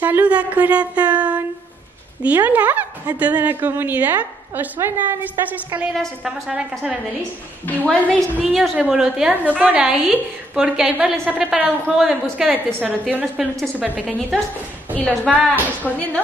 Saluda corazón. Di hola a toda la comunidad. ¿Os suenan estas escaleras? Estamos ahora en casa de Verdelis. Igual veis niños revoloteando por ahí porque Aymar les ha preparado un juego de búsqueda de tesoro. Tiene unos peluches súper pequeñitos y los va escondiendo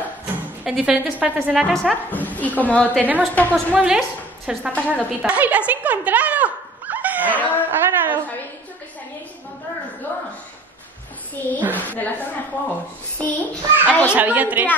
en diferentes partes de la casa y como tenemos pocos muebles, se lo están pasando pipa. ¡Ay, lo has encontrado! ha ganado. Os habéis dicho que se habíais encontrado los dos. Sí, De la zona de juegos. sí. Ah, pues había tres.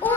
Uno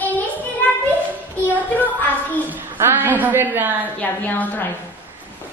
en, en este lápiz y otro aquí. Ah, es verdad. Y había otro ahí.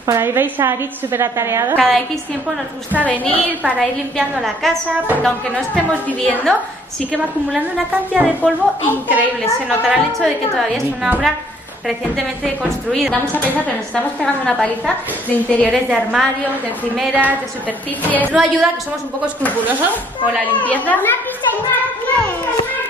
Por ahí veis a Aritz súper atareado. Cada X tiempo nos gusta venir para ir limpiando la casa, porque aunque no estemos viviendo, sí que va acumulando una cantidad de polvo increíble. Se notará el hecho de que todavía es una obra recientemente construida. Vamos a pensar que nos estamos pegando una paliza de interiores de armarios, de encimeras, de superficies. No ayuda que somos un poco escrupulosos con la limpieza.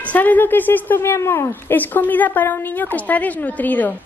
¿Sabes lo que es esto, mi amor? Es comida para un niño que está desnutrido.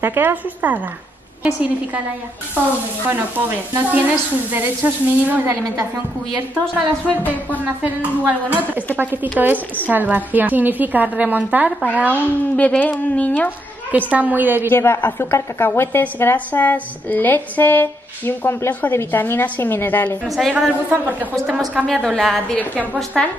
¿Te ha quedado asustada? ¿Qué significa Laia? Pobre. Bueno, pobre. No tiene sus derechos mínimos de alimentación cubiertos. Mala suerte por nacer en un lugar o en otro. Este paquetito es salvación. Significa remontar para un bebé, un niño que está muy débil. Lleva azúcar, cacahuetes, grasas, leche y un complejo de vitaminas y minerales. Nos ha llegado el buzón porque justo hemos cambiado la dirección postal.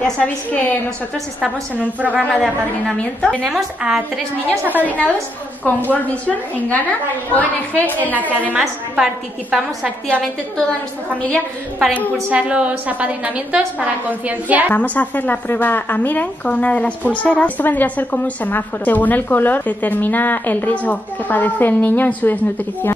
Ya sabéis que nosotros estamos en un programa de apadrinamiento. Tenemos a tres niños apadrinados con World Vision en Ghana, ONG en la que además participamos activamente toda nuestra familia para impulsar los apadrinamientos, para concienciar. Vamos a hacer la prueba a Miren con una de las pulseras. Esto vendría a ser como un semáforo. Según el color determina el riesgo que padece el niño en su desnutrición.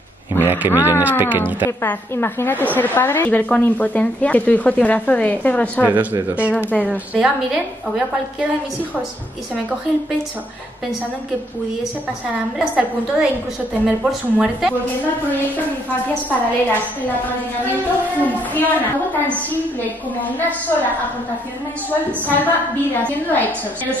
Y mira que Miren es Ah, pequeñita. Qué paz. Imagínate ser padre y ver con impotencia que tu hijo tiene un brazo de, de grosor. De dos dedos. De dos dedos. Veo a Miren o veo a cualquiera de mis hijos y se me coge el pecho pensando en que pudiese pasar hambre hasta el punto de incluso temer por su muerte. Volviendo al proyecto de Infancias Paralelas, el apadrinamiento funciona. Algo tan simple como una sola aportación mensual salva vidas. Siendo hechos, en los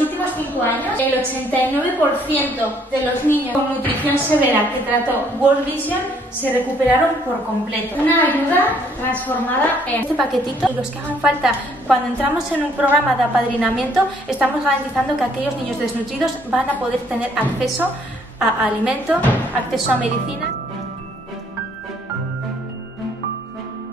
últimos cinco años, el 89% de los niños con nutrición severa que trató World Vision se recuperaron por completo. Una ayuda transformada en este paquetito y los que hagan falta. Cuando entramos en un programa de apadrinamiento, estamos garantizando que aquellos niños desnutridos van a poder tener acceso a alimento, acceso a medicina.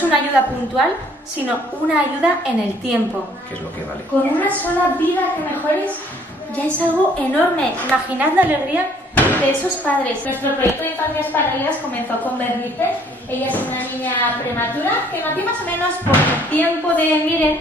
Es una ayuda puntual, sino una ayuda en el tiempo. ¿Qué es lo que vale? Con una sola vida que mejores ya es algo enorme. Imaginad la alegría de esos padres. Nuestro proyecto de infancias paralelas comenzó con Bernice. Ella es una niña prematura que nació más o menos por el tiempo de Miren.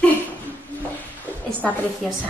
Está preciosa.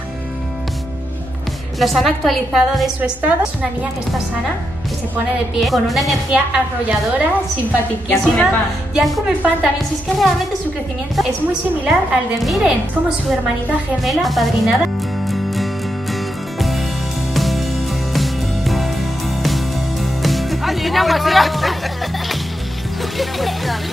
Nos han actualizado de su estado. Es una niña que está sana, se pone de pie, con una energía arrolladora, simpaticísima. Ya come pan. Ya come pan también. Si es que realmente su crecimiento es muy similar al de Miren, Es como su hermanita gemela apadrinada.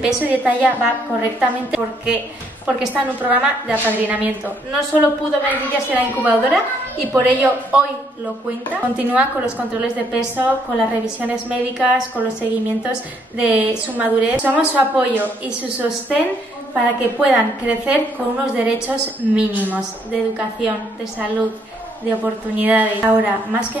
peso y de talla va correctamente porque, porque está en un programa de apadrinamiento. No solo pudo beneficiarse de la incubadora y por ello hoy lo cuenta, continúa con los controles de peso, con las revisiones médicas, con los seguimientos de su madurez. Somos su apoyo y su sostén para que puedan crecer con unos derechos mínimos de educación, de salud, de oportunidades. Ahora, más que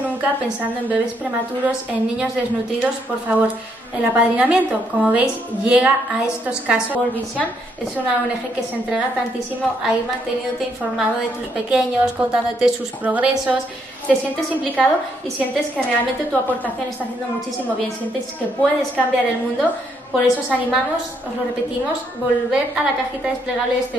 nunca, pensando en bebés prematuros, en niños desnutridos, por favor, el apadrinamiento, como veis, llega a estos casos. World Vision es una ONG que se entrega tantísimo a ir manteniéndote informado de tus pequeños, contándote sus progresos. Te sientes implicado y sientes que realmente tu aportación está haciendo muchísimo bien. Sientes que puedes cambiar el mundo. Por eso os animamos, os lo repetimos, volver a la cajita desplegable de este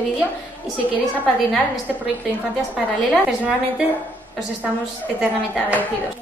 vídeo y si queréis apadrinar en este proyecto de infancias paralelas, personalmente os estamos eternamente agradecidos.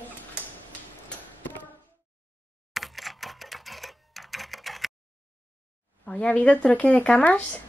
¿Hoy ha habido troque de camas?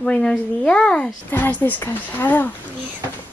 Buenos días. ¿Te has descansado?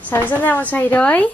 ¿Sabes dónde vamos a ir hoy?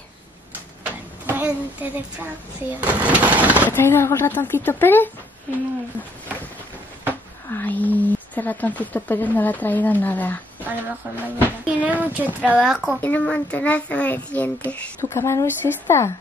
gente de Francia. ¿Te ha traído algo el ratoncito Pérez? Ay, este ratoncito Pérez no le ha traído nada. A lo mejor mañana. Tiene mucho trabajo. Tiene un montonazo de dientes. ¿Tu cama no es esta?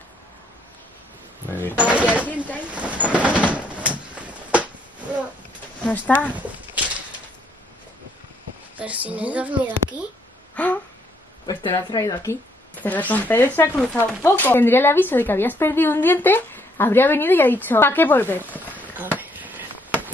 ¿No está? Pero si no he dormido aquí. Pues te lo ha traído aquí. Este ratón Pérez se ha cruzado un poco. Tendría el aviso de que habías perdido un diente, habría venido y ha dicho, ¿para qué volver?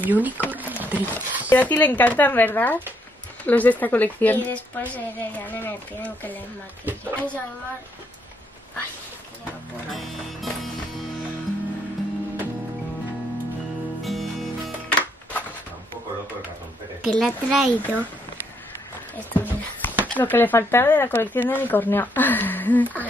Unicorn Dream. Pero a ti le encantan, ¿verdad? Los de esta Y colección. después eh, de ya me piden que les maquille. Ay, mal. Ay, que ya no puedo. ¿Qué le ha traído? Esto, mira. Lo que le faltaba de la colección de unicornio.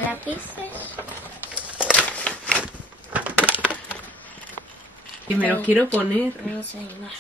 Lápices. Y me lo quiero poner.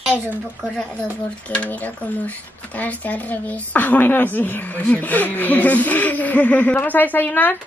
Es un poco raro porque mira cómo está, está al revés. ah, bueno, sí. Pues se pone bien. Vamos a desayunar.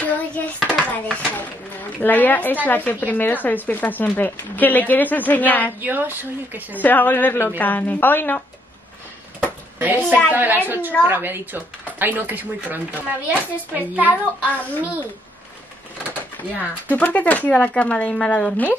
Yo ya estaba desayunando. Laia es la que despierta. primero se despierta siempre. ¿Qué le quieres enseñar? No, yo soy el que se Se va a volver despierta loca, Anne. Hoy no. Me Y despertado a las ayer 8, no. pero había dicho, ay no, que es muy pronto. Me habías despertado a mí. Ya. ¿Tú por qué te has ido a la cama de Aymar a dormir?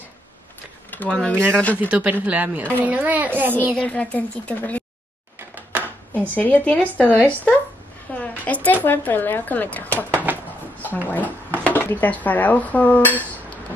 Cuando viene el ratoncito Pérez le da miedo. A mí no me da miedo el ratoncito, pero... ¿En serio tienes todo esto? Este fue el primero que me trajo. Son guay. Gritas para ojos,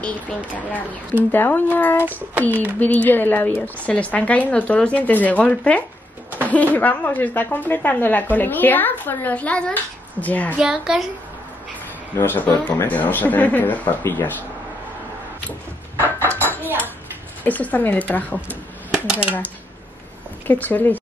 Y pinta labios. pinta uñas y brillo de labios. Se le están cayendo todos los dientes de golpe. Y vamos, está completando la colección. Mira, por los lados, Ya. ya casi... No vas a poder comer, te vamos a tener que dar papillas. Mira. Estos también le trajo. Es verdad. Qué chulis.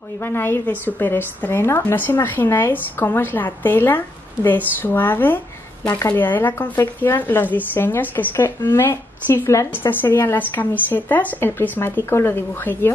Hoy van a ir de super estreno. No os imagináis cómo es la tela de suave, la calidad de la confección, los diseños, que es que me chiflan. Estas serían las camisetas. El prismático lo dibujé yo.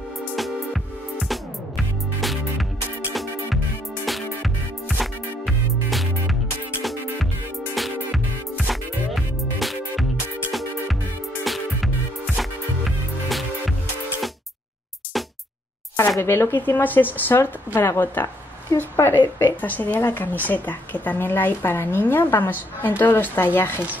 Bebé lo que hicimos es short bragota. ¿Qué os parece? Esta sería la camiseta, que también la hay para niña. Vamos, en todos los tallajes.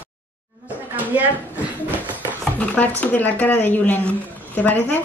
Vamos a cambiar el parche de la cara de Yulen. ¿Te parece?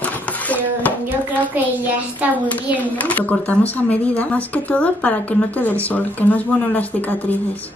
Pero yo creo que ya está muy bien, ¿no? Lo cortamos a medida, más que todo para que no te dé el sol, que no es bueno en las cicatrices.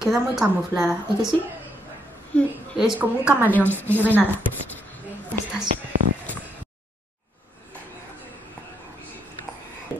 Queda muy camuflada, ¿es que sí? Es como un camaleón, no se ve nada. Ya estás.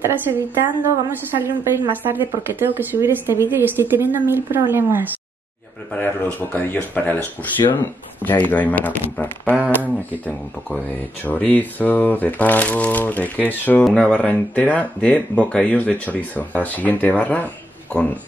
Tras editando, vamos a salir un pelín más tarde porque tengo que subir este vídeo y estoy teniendo mil problemas. Voy a preparar los bocadillos para la excursión. Ya he ido a Aymar a comprar pan. Aquí tengo un poco de chorizo, de pavo, de queso. Una barra entera de bocadillos de chorizo. La siguiente barra con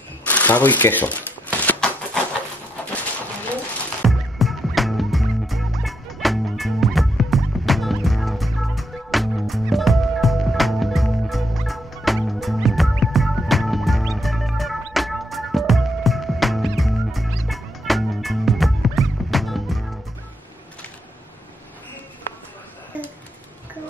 pavo y queso.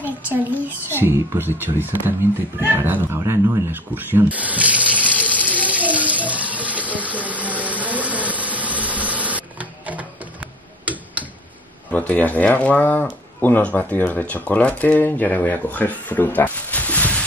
De chorizo. Sí, pues de chorizo también te he preparado. Ahora no, en la excursión. Botellas de agua, unos batidos de chocolate y ahora voy a coger fruta.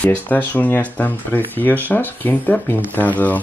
¿Y estas uñas tan preciosas? ¿Quién te ha pintado?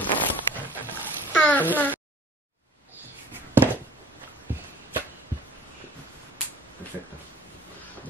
Perfecto.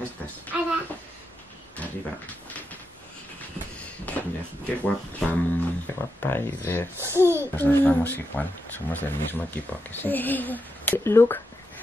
Estas. Ahora, Arriba. Mira, qué guapa. Qué guapa y de... Pues nos vamos igual. Somos del mismo equipo, ¿a que sí? Look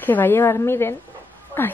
que va a llevar Miren. Ay,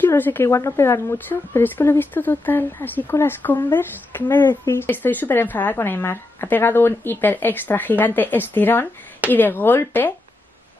Yo lo sé que igual no pegan mucho, pero es que lo he visto total, así con las Converse. ¿Qué me decís? Estoy súper enfadada con Aymar. Ha pegado un hiper extra gigante estirón y de golpe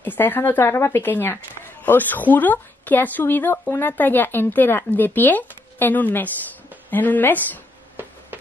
está dejando toda la ropa pequeña. Os juro que ha subido una talla entera de pie en un mes. ¿En un mes?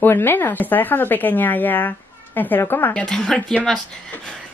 ¿O en menos? Está dejando pequeña ya en cero coma. Ya tengo el pie más.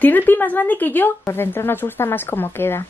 Tiene el pie más grande que yo. Por dentro nos gusta más cómo queda.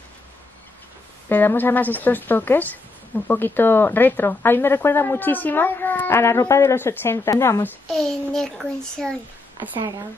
Le damos además estos toques un poquito retro. A mí me recuerda muchísimo a la ropa de los 80. ¿Dónde vamos? En el consol. A Sarao.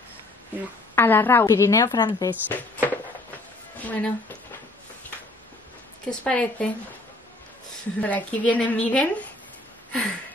No. A la Rau, Pirineo francés. Bueno, ¿qué os parece? Por aquí viene, miren.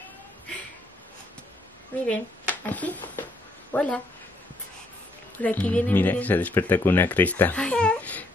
Miren, aquí. Hola. Por aquí viene, Mira, miren. se despierta con una cresta. Ay,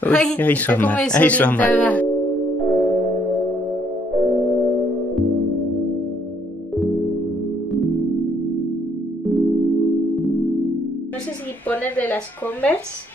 Uy, ay, ay, su ama. orientada. No sé si ponerle las Converse.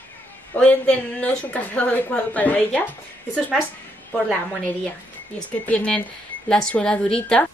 Obviamente no es un calzado adecuado para ella. Esto es más por la monería. Y es que tienen la suela durita.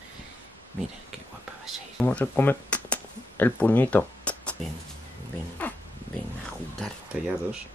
Mira, qué guapa va a ser. ¿Cómo se come el puñito? Ven, ven, ven a jugar. Tallados.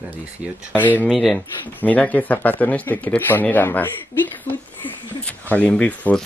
La 18. A ver, miren. Mira qué zapatones te quiere poner Ama. Bigfoot. Jolín Bigfoot.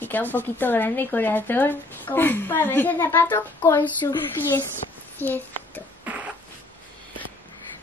Y queda un poquito grande corazón. Compara ese zapato con su pies. Piesto.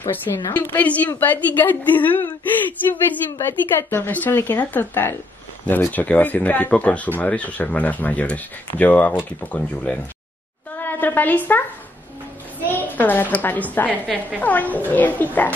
Pues sí, ¿no? Súper simpática tú. Súper simpática. Todo eso le queda total. Ya le he dicho que va Me haciendo encanta. equipo con su madre y sus hermanas mayores. Yo hago equipo con Julen. ¿Toda la tropa lista? Sí. Toda la tropa lista. Espera, espera, espera. Ay, mierdita.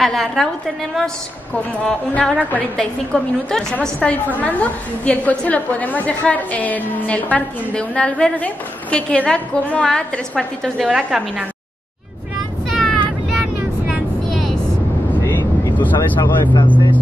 A la RAU tenemos como una hora 45 minutos. Nos hemos estado informando y el coche lo podemos dejar en el parking de un albergue que queda como a tres cuartitos de hora caminando. En Francia hablan en francés. Sí, ¿y tú sabes algo de francés?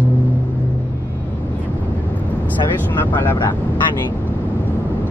¿Sabes una palabra? Ane.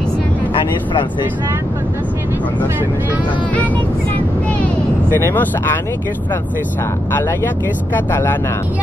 Eso Ane es francés. Con dos Ns Con dos Ns es francés. Tenemos a Ane que es francesa, Alaya que es catalana. ¿Y yo?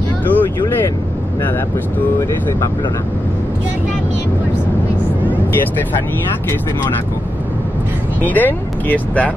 ¿Y tú, Julen? Nada, pues tú eres de Pamplona. Yo también, por supuesto. Y Estefanía que es de Mónaco. Miren, aquí está,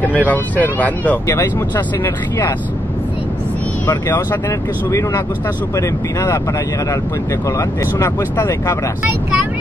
que me va observando. ¿Lleváis muchas energías? Sí, sí. Porque vamos a tener que subir una cuesta súper empinada para llegar al puente colgante. Es una cuesta de cabras. Hay cabras.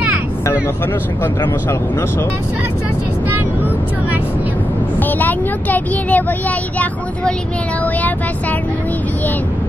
A lo mejor nos encontramos algún oso. Los osos están mucho más lejos. El año que viene voy a ir a fútbol y me lo voy a pasar muy bien.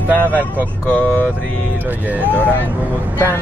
Estaba el cocodrilo y el orangután.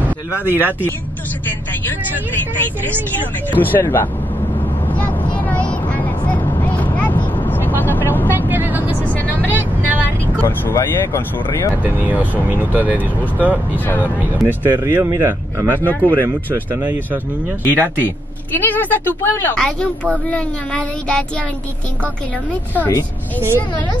Selva de Irati. 178,33 kilómetros. Tu selva. Yo quiero ir a la selva gratis. Cuando preguntan que de dónde es ese nombre, Navarrico. Con su valle, con su río. Ha tenido su minuto de disgusto y se ha dormido. En este río, mira, además no cubre mucho. ¿Están ahí esas niñas? Irati. ¿Tienes hasta tu pueblo? Hay un pueblo llamado Irati a 25 kilómetros. Sí. Eso no lo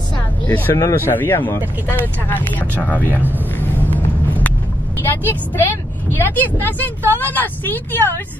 sabía. Eso no lo sabíamos. Cerquita de Chagavía. Chagavia. Irati Extreme. Irati, estás en todos los sitios.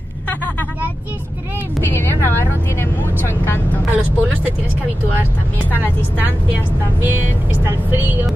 Pirineo Navarro tiene mucho encanto. A los pueblos te tienes que habituar también. Están las distancias también, está el frío,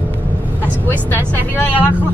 las cuestas arriba y abajo.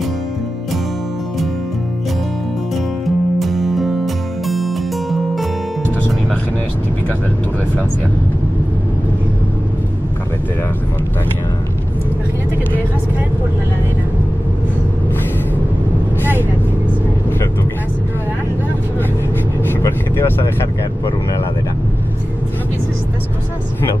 ¿Tú no piensas estas cosas? No. Uf,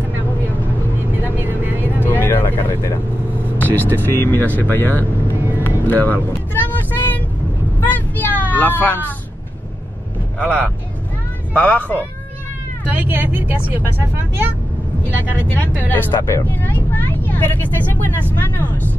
que me agobio. Me, me da miedo, me da miedo. Tú mira la carretera. Si Steffi mirase para allá, le daba algo. Entramos en Francia. La France. ¡Hala! ¡Para abajo! Todo hay que decir que ha sido pasar Francia y la carretera ha empeorado. Está peor. Que no hay falla. Pero que estéis en buenas manos.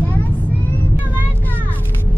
Ya lo sé. Una vaca.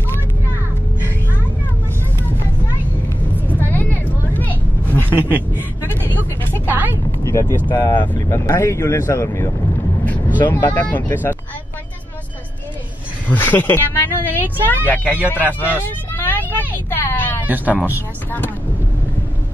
Otra. Ana, ¿cuántas vacas hay? Si están en el borde. Lo que te digo, que no se caen. Y la tía está flipando. ¡Ay, Julen se ha dormido! Son vacas montesas. Ay, ¿cuántas moscas tienes? Y a mano derecha. Y aquí hay otras dos. Más vaquitas. Ya estamos. Ya estamos.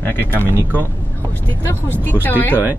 Mira qué caminico. Justito, justito, Justito, ¿eh?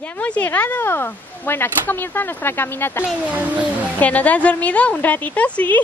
Ya hemos llegado. Bueno, aquí comienza nuestra caminata. Me dormí. ¿Que no te has dormido? ¿Un ratito? Sí.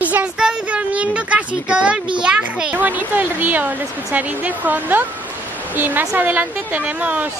Y ya estoy durmiendo casi todo el viaje. Qué bonito el río, lo escucharéis de fondo. Y más adelante tenemos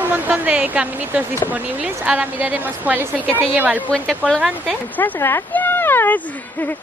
un montón de caminitos disponibles. Ahora miraremos cuál es el que te lleva al puente colgante. Muchas gracias.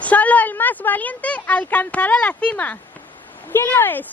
Solo el más valiente alcanzará la cima. ¿Quién lo es?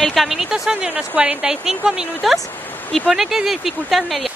El caminito son de unos 45 minutos y pone que es de dificultad media.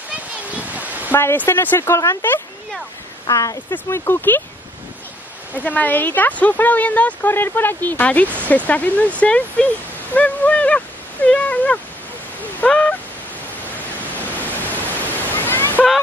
Vale, ¿este no es el colgante? No. Ah, este es muy cookie. Es de maderita. Sufro viéndoos correr por aquí. Aritz se está haciendo un selfie. Me muero. Míralo. ¡Ah! ¡Ah!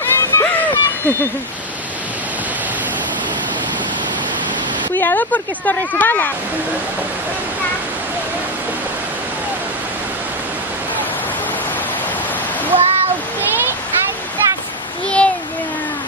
Cuidado porque esto resbala. ¡Wow! ¡Qué altas piedras!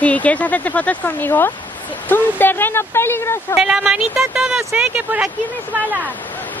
Si quieres hacerte fotos conmigo, es un terreno peligroso. De la manita todos, eh, que por aquí resbala.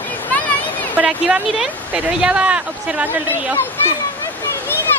¡Resbala, Irene! Por aquí va Miren, pero ella va observando el río.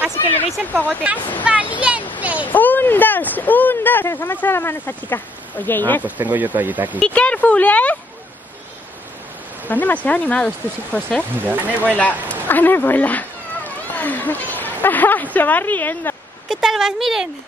Así que le veis el cogote. ¡Las valientes! Un, dos, un, dos. Se nos ha manchado la mano esta chica. Oye, Ah, pues tengo yo toallita aquí. Be careful, ¿eh? Van demasiado animados tus hijos, ¿eh? Mira. Ana vuela. Se va riendo. ¿Qué tal vas? Miren.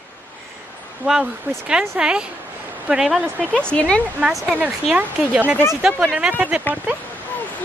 Wow, pues cansa, ¿eh? Por ahí van los peques. Tienen más energía que yo. Necesito ponerme a hacer deporte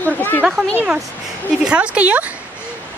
porque estoy bajo mínimos. Y fijaos que yo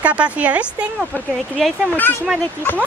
capacidades tengo porque de cría hice muchísimo atletismo.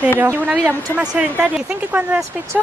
Pero llevo una vida mucho más sedentaria. Dicen que cuando das pecho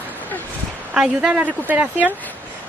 ayuda a la recuperación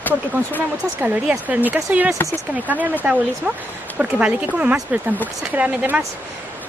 porque consume muchas calorías. Pero en mi caso yo no sé si es que me cambia el metabolismo, porque vale que como más, pero tampoco exageradamente más.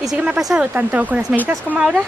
Y sí que me ha pasado tanto con las meditas como ahora,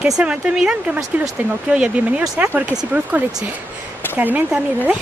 que es el momento de mi vida en que más kilos tengo. Que oye, bienvenido sea, porque si produzco leche que alimenta a mi bebé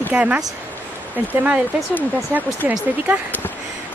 y que además el tema del peso, mientras sea cuestión estética,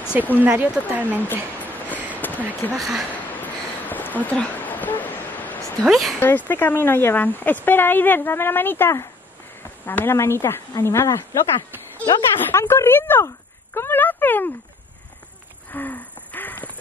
secundario totalmente. Por aquí baja otro. ¿Estoy? Por este camino llevan. Espera, Aider, dame la manita. Dame la manita, animada. ¡Loca! ¡Loca! ¡Van corriendo! ¿Cómo lo hacen?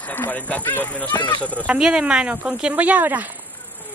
Son 40 kilos menos que nosotros. Cambio de mano. ¿Con quién voy ahora?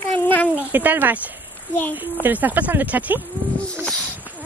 Con Nane. ¿Qué tal vas? Bien. ¿Te lo estás pasando, Chachi?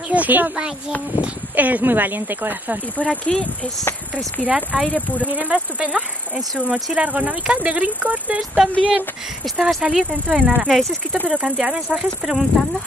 Yo ¿Sí? soy valiente. Es muy valiente, corazón. Y por aquí es respirar aire puro. Miren, va estupenda. En su mochila ergonómica de Green Corners también. Esta va a salir dentro de nada. Me habéis escrito, pero cantidad de mensajes preguntando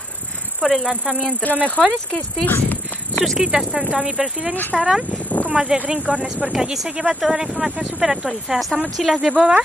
por el lanzamiento. Lo mejor es que estéis suscritas tanto a mi perfil en Instagram como al de Green Corners, porque allí se lleva toda la información súper actualizada. Esta mochila es de boba.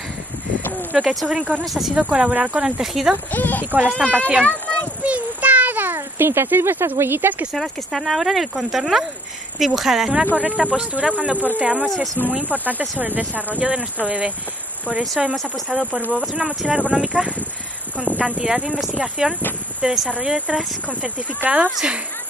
Lo que ha hecho Green Corners ha sido colaborar con el tejido y con la estampación. Hemos pintado. Pintasteis vuestras huellitas, que son las que están ahora en el contorno dibujadas. Una correcta postura cuando porteamos es muy importante sobre el desarrollo de nuestro bebé. Por eso hemos apostado por Boba. Es una mochila ergonómica con cantidad de investigación, de desarrollo detrás, con certificados,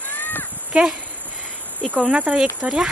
que y con una trayectoria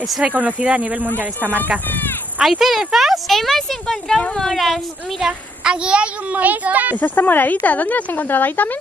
es reconocida a nivel mundial esta marca. ¿Hay cerezas? Hemos encontrado moras. Mira, aquí hay un montón. Esa está moradita. ¿Dónde la has encontrado? ¿Ahí también?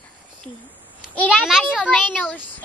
Más o menos.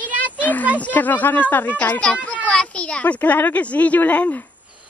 Es que roja no está rica, Está hijo. un poco ácida. Pues claro que sí, Julen.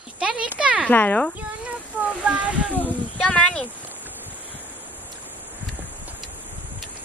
Está rica. Claro. Yo no puedo Toma.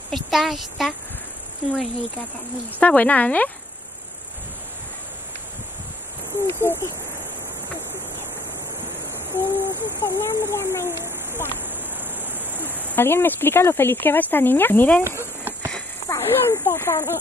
Está, está muy rica también. Está buena, ¿eh? ¿Alguien me explica lo feliz que va esta niña? Miren,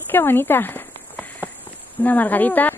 qué bonita. Una margarita.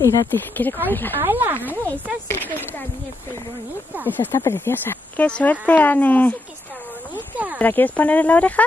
Irati, quiere cogerla. ¡Hala, Ane! Esa sí que está abierta y bonita. Esa está preciosa. ¡Qué suerte, Anne! Sí que está bonita. ¿La quieres poner en la oreja?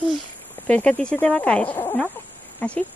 Pero es que a ti se te va a caer, ¿no? ¿Así?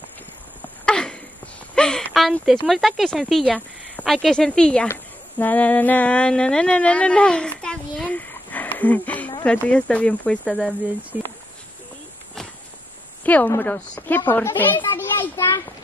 Antes, muerta que sencilla. Ay, que sencilla. Na, na, na, na, na, na, na, na. Está bien. La tuya está bien puesta también, sí. Qué hombros, qué porte.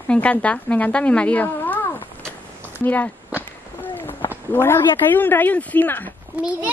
Me encanta, me encanta mi marido. Mira. Igual habría caído un rayo encima. Mide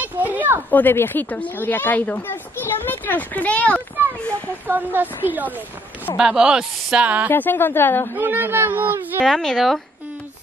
O de viejitos habría caído. Dos kilómetros, creo. ¿Tú sabes lo que son dos kilómetros? ¡Babosa! ¿Qué has encontrado? Una babosa. ¿Te da miedo?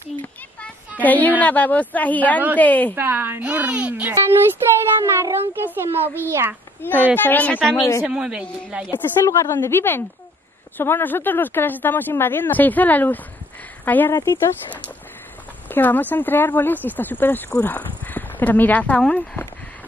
Sí. ¿Qué pasa? Que hay una babosa gigante. Babosa enorme. La nuestra era marrón que se movía. No, Pero esa también- se también mueve. se mueve. Este es el lugar donde viven. Somos nosotros los que las estamos invadiendo. Se hizo la luz. Hay a ratitos que vamos entre árboles y está súper oscuro. Pero mirad aún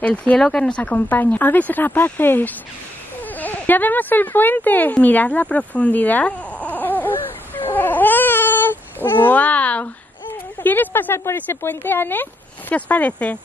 el cielo que nos acompaña. Aves rapaces. Ya vemos el puente. Mirad la profundidad. ¡Wow! ¿Quieres pasar por ese puente, Anne? ¿Qué os parece?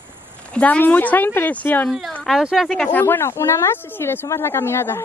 Da mucha impresión. A dos horas de casa. Bueno, una más si le sumas la caminata.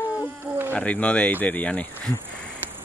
A ritmo de Eider y Anne.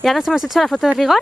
Ya nos hemos hecho la foto de rigor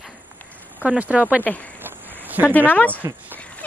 con nuestro puente. ¿Continuamos?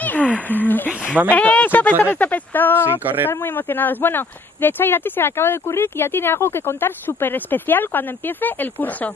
Momento, ¡Eh! ¡Stop, stop, stop, stop! Sin correr. Están muy emocionados. Bueno, de hecho a Irati se le acaba de ocurrir que ya tiene algo que contar súper especial cuando empiece el curso.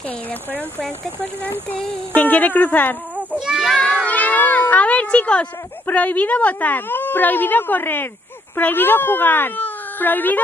Que ir por un puente colgante. ¿Quién quiere cruzar? A ver, chicos, prohibido votar, prohibido correr, prohibido jugar, prohibido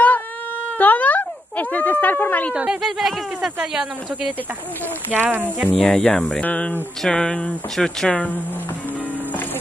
todo, excepto estar formalito. Espera, espera, que es que estás llorando mucho, quiere teta. Ya, vamos, ya. Tenía ya hambre.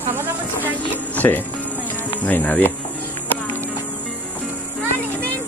¿Dejamos la mochila allí? Sí, no hay nadie. Vale, ven.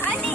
Vale.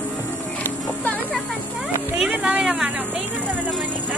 Vamos a pasar. Dame la mano, dame la manita.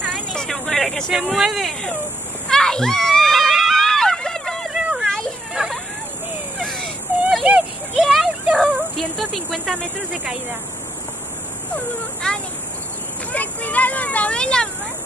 Vale. Se mueve, que se mueve. ¡Ay! ¡Ay! ¡Qué, qué alto! 150 metros de caída. Ale, ten cuidado, dame la mano.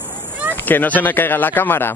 Que no se me caiga la cámara.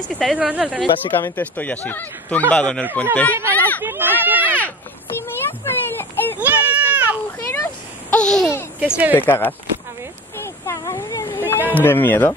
¿Sabes que estáis volando al revés? Básicamente estoy así, tumbado en el puente. Si miras por, el, el, por estos agujeros, ¿Qué se Te ve? cagas. A ver. te cagas de miedo. De miedo.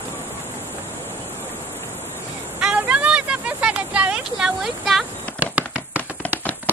Ahora vamos a empezar otra vez la vuelta.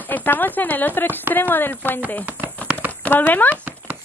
Estamos en el otro extremo del puente. ¿Volvemos?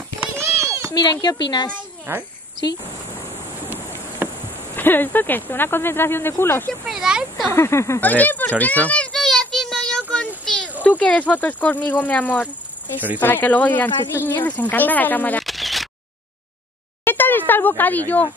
Sí. Miren, ¿qué opinas? ¿Sí? ¿Pero esto qué es? ¿Una concentración de culos? Súper alto. Oye, ver, ¿por chorizo. qué no me estoy haciendo yo contigo? ¿Tú quieres fotos conmigo, mi amor? Chorizo. Para que luego digan, si estos niños les encanta la cámara. ¿Qué tal está el bocadillo?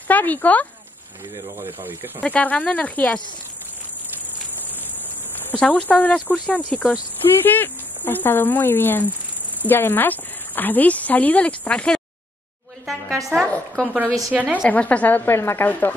¿Está rico? Recargando energías. ¿Os ha gustado la excursión, chicos? Sí. Ha estado muy bien. Y además, habéis salido al extranjero. En casa con provisiones. Hemos pasado por el Macauto.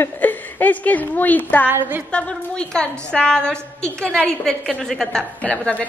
es que es muy tarde, estamos muy cansados. Y qué narices que nos encanta. ¿Qué le vamos a hacer?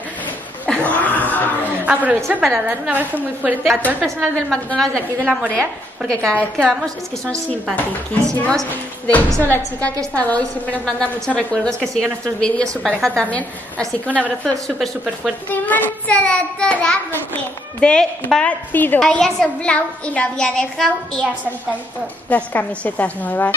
Aprovecho para dar un abrazo muy fuerte a todo el personal del McDonald's de aquí de La Morea, porque cada vez que vamos es que son simpaticísimos. De hecho, la chica que estaba hoy siempre nos manda muchos recuerdos, que sigue nuestros vídeos, su pareja también. Así que un abrazo súper, súper fuerte. Estoy manchada toda porque De batido. había soplado y lo había dejado y ha saltado todo. Las camisetas nuevas.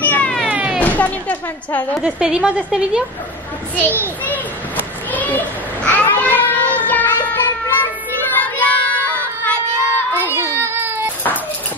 Tú también te has manchado. ¿Nos despedimos de este vídeo? Sí. Adiós,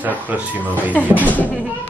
Hasta el próximo vídeo.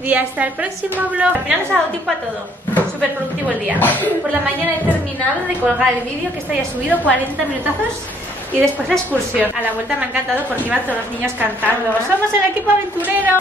Y hasta el próximo vlog. Al final nos ha dado tiempo a todo. Súper productivo el día. Por la mañana he terminado de colgar el vídeo que está ya subido, 40 minutazos. Y después la excursión. A la vuelta me ha encantado porque iban todos los niños cantando. ¡Somos el equipo aventurero!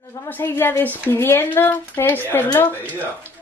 Nos vamos a ir ya despidiendo de este vlog.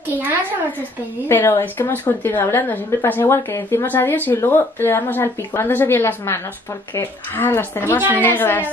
Que ya nos hemos despedido. Pero es que hemos continuado hablando. Siempre pasa igual que decimos adiós y luego le damos al pico. Dándose bien las manos porque ah, las tenemos negras.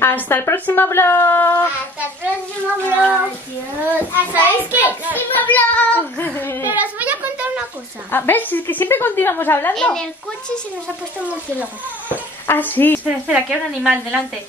Hasta el próximo vlog. Hasta el próximo vlog. Adiós. ¿Sabéis qué? Próximo vlog. Pero os voy a contar una cosa. Ah, ¿Ves? Es que siempre continuamos hablando. En el coche se nos ha puesto un murciélago. Ah, sí. Espera, espera, que hay un animal delante.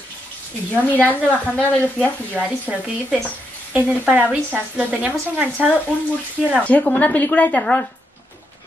Y yo mirando, bajando la velocidad. Y yo, Aris, ¿pero qué dices? En el parabrisas lo teníamos enganchado un murciélago. Sí, como una película de terror.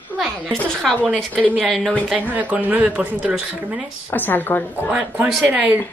Bueno. Estos jabones que eliminan el 99,9% de los gérmenes, O sea, alcohol. ¿cuál, cuál será el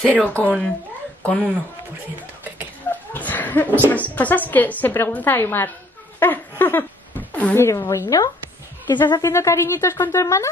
0,1% que queda? Cosas, cosas que se pregunta Aymar. Pero bueno. ¿Qué estás haciendo cariñitos con tu hermana?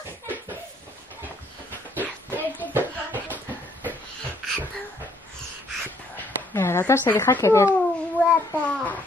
Mira, la otra se deja querer.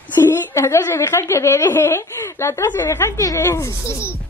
Sí, la otra se deja querer, ¿eh? La otra se deja querer.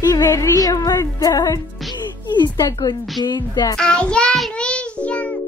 Y me río un montón. Y está contenta. Allá, Luis.